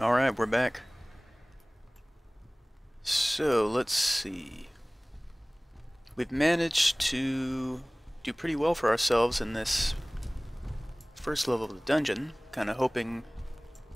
Alright, we're back. So, let's see. We've managed to do pretty well for ourselves in this first level of the dungeon. Kind of hoping...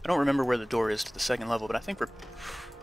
I don't remember where the door is to the second level, but I think we're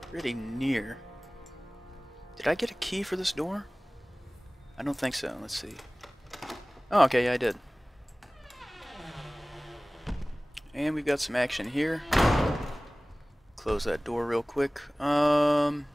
pretty near. Did I get a key for this door? I don't think so. Let's see. Oh, okay, yeah, I did. And we've got some action here. Close that door real quick. Um,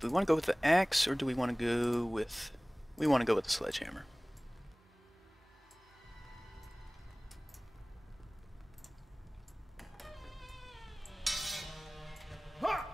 do we want to go with the axe, or do we want to go with... We want to go with the sledgehammer.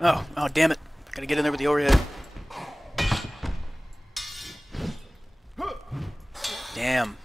Oh, oh, damn it. Gotta get in there with the overhead. Damn.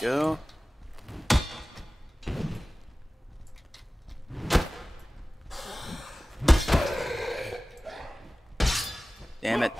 Go. Damn it.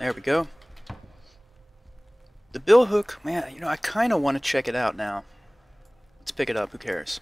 There we go. The bill hook, man, you know, I kind of want to check it out now. Let's pick it up, who cares?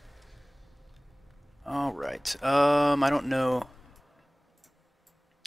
Alright, um, I don't know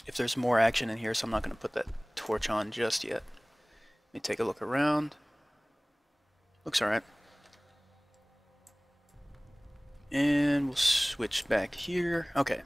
if there's more action in here, so I'm not going to put that torch on just yet. Let me take a look around. Looks alright. And we'll switch back here. Okay.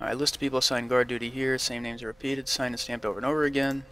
Alright, list of people assigned guard duty here. Same names are repeated, signed and stamped over and over again.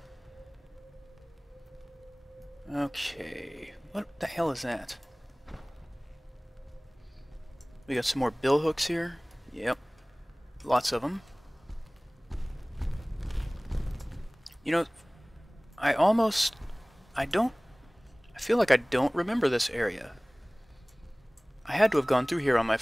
Okay. What the hell is that? We got some more bill hooks here. Yep. Lots of them. You know, I almost... I don't... I feel like I don't remember this area. I had to have gone through here on my,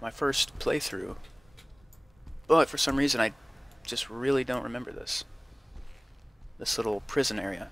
my first playthrough. But for some reason I just really don't remember this. This little prison area.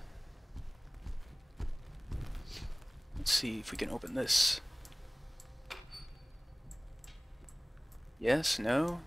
Let's see if we can open this. Yes, no?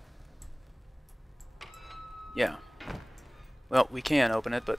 Yeah. Well, we can open it, but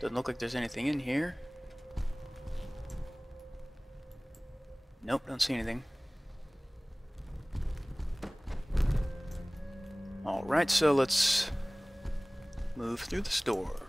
doesn't look like there's anything in here. Nope, don't see anything. Alright, so let's move through the store.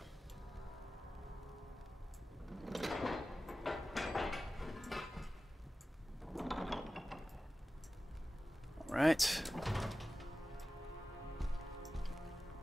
Alright.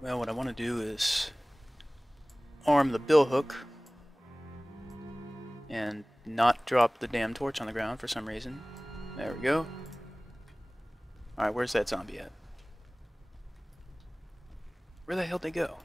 Well, what I want to do is arm the bill hook and not drop the damn torch on the ground for some reason. There we go. Alright, where's that zombie at? Where the hell did they go?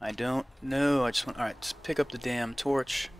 I don't know. I just want... Alright, pick up the damn torch.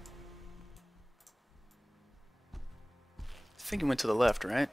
I think it went to the left, right?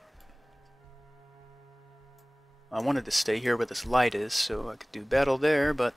I wanted to stay here where this light is, so I could do battle there, but...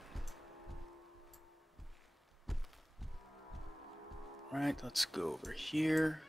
Right, let's go over here.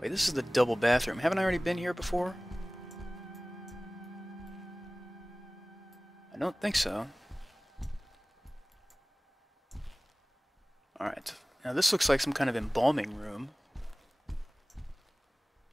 Wait, this is the double bathroom. Haven't I already been here before? I don't think so. Alright. Now this looks like some kind of embalming room.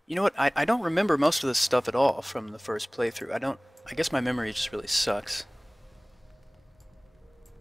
You know what? I, I don't remember most of this stuff at all from the first playthrough. I don't... I guess my memory just really sucks.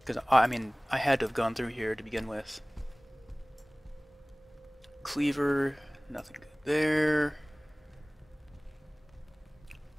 Because, I mean, I had to have gone through here to begin with. Cleaver, nothing good there.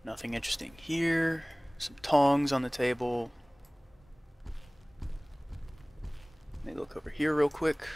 Nothing interesting here. Some tongs on the table. Let me look over here real quick.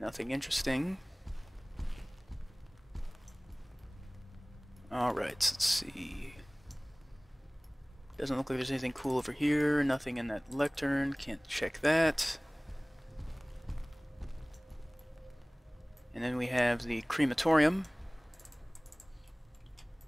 Nothing interesting. Alright, let's see. Doesn't look like there's anything cool over here. Nothing in that lectern. Can't check that. And then we have the crematorium.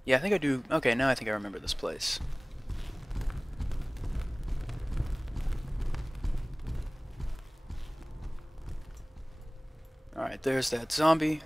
Yeah, I think I do. Okay, now I think I remember this place. Alright, there's that zombie.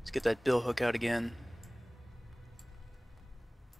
Let's get that bill hook out again.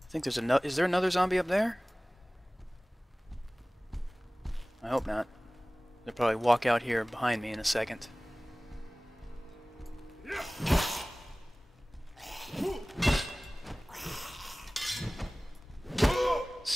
I think there's another. Is there another zombie up there? I hope not. They'll probably walk out here behind me in a second.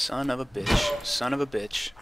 Son of a bitch. Son of a bitch.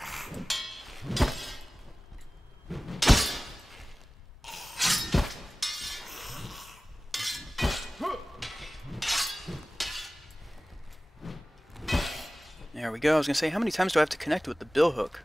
There we go. I was going to say, how many times do I have to connect with the bill hook?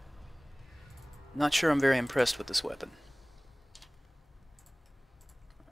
Not sure I'm very impressed with this weapon.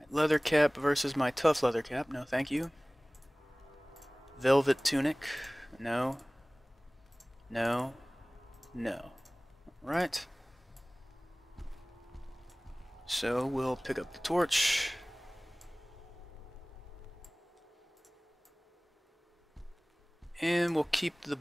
Leather cap versus my tough leather cap. No, thank you. Velvet tunic. No. No. No. Right. So we'll pick up the torch. And we'll keep the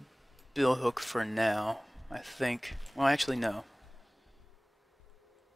bill hook for now, I think. Well, actually, no.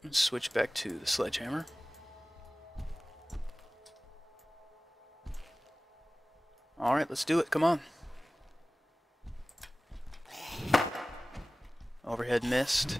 Let's switch back to the sledgehammer. Alright, let's do it. Come on. Overhead missed.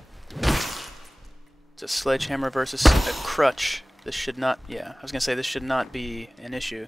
It's a sledgehammer versus a crutch. This should not, yeah, I was going to say this should not be an issue.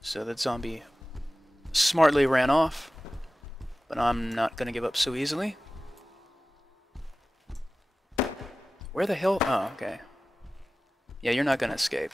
So that zombie smartly ran off, but I'm not going to give up so easily. Where the hell? Oh, okay. Yeah, you're not going to escape.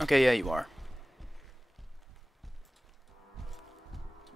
Okay, yeah, you are.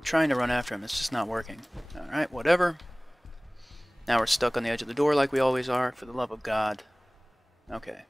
Trying to run after him, it's just not working. Alright, whatever. Now we're stuck on the edge of the door like we always are, for the love of God. Okay.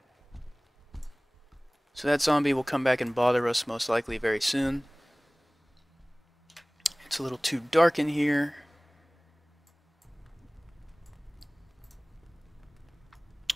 So that zombie will come back and bother us most likely very soon. It's a little too dark in here.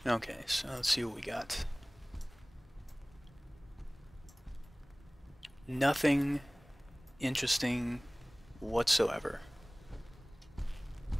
Okay, so let's see what we got. Nothing interesting whatsoever.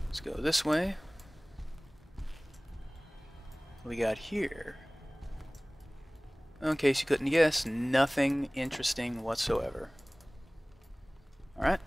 Let's go this way. We got here? In case you couldn't guess, nothing interesting whatsoever. Alright.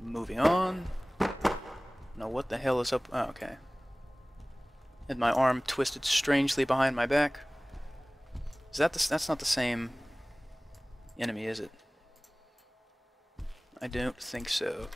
Moving on. Now what the hell is up? Oh, okay. Had my arm twisted strangely behind my back. Is that the, that's not the same enemy, is it? I don't think so.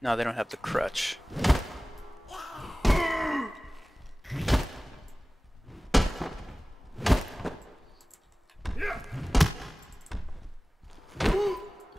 No, they don't have the crutch.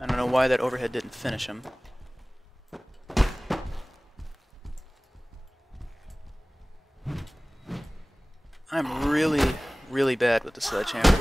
I don't know why that overhead didn't finish him. I'm really, really bad with the sledgehammer.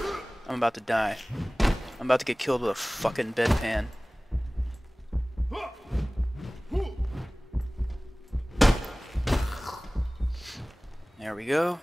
I'm about to die. I'm about to get killed with a fucking bedpan. There we go.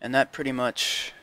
And that pretty much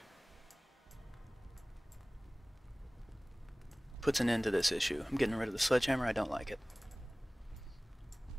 puts an end to this issue. I'm getting rid of the sledgehammer. I don't like it.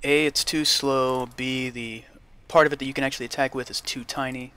A, it's too slow. B, the part of it that you can actually attack with is too tiny.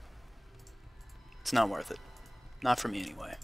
It's not worth it. Not for me anyway.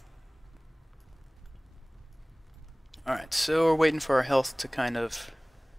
Alright, so we're waiting for our health to kind of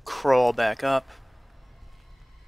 crawl back up.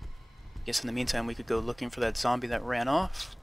I Guess in the meantime we could go looking for that zombie that ran off.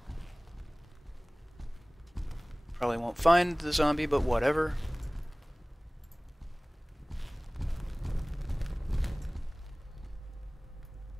Probably won't find the zombie, but whatever.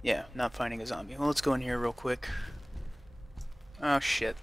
Yeah, not finding a zombie. Well, let's go in here real quick. Oh, shit.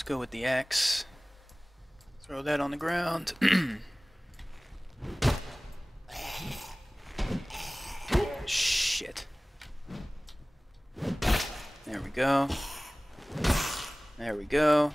Let's go with the axe. Throw that on the ground. Shit. There we go. There we go.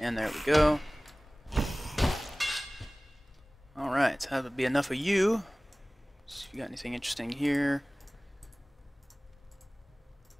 And there we go. Alright, so that'll be enough of you. See if you got anything interesting here.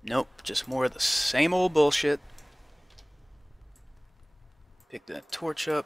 Nope, just more of the same old bullshit. Pick that torch up.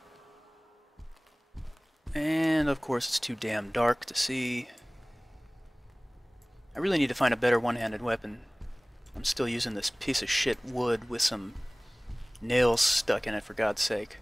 And of course it's too damn dark to see. I really need to find a better one-handed weapon. I'm still using this piece of shit wood with some nails stuck in it for God's sake.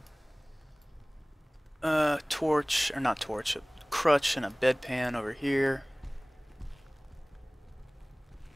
Uh, torch, or not torch, a crutch and a bedpan over here.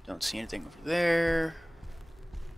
Don't see anything over there.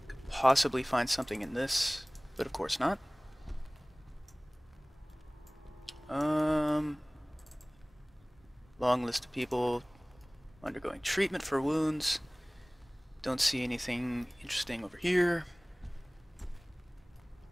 Could possibly find something in this, but of course not. Um, long list of people undergoing treatment for wounds. Don't see anything interesting over here.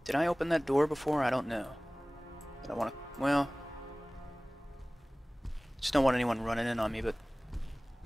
Did I open that door before? I don't know. I don't want to, well, just don't want anyone running in on me, but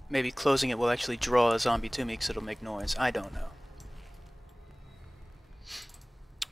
maybe closing it will actually draw a zombie to me because it'll make noise. I don't know.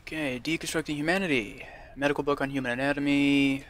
Okay, Deconstructing Humanity. Medical book on human anatomy,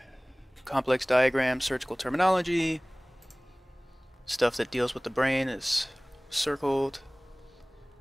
complex diagram, surgical terminology, stuff that deals with the brain is circled.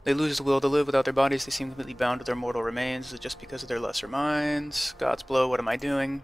They lose the will to live without their bodies. They seem completely bound to their mortal remains just because of their lesser minds. God's blow, what am I doing?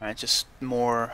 Alright, just more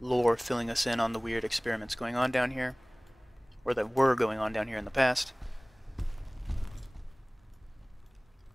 lore filling us in on the weird experiments going on down here. Or that were going on down here in the past.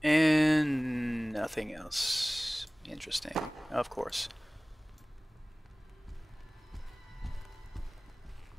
And nothing else interesting, of course.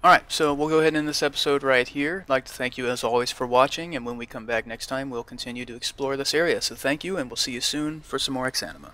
Alright, so we'll go ahead and end this episode right here. I'd like to thank you as always for watching, and when we come back next time, we'll continue to explore this area. So thank you, and we'll see you soon for some more Exanima.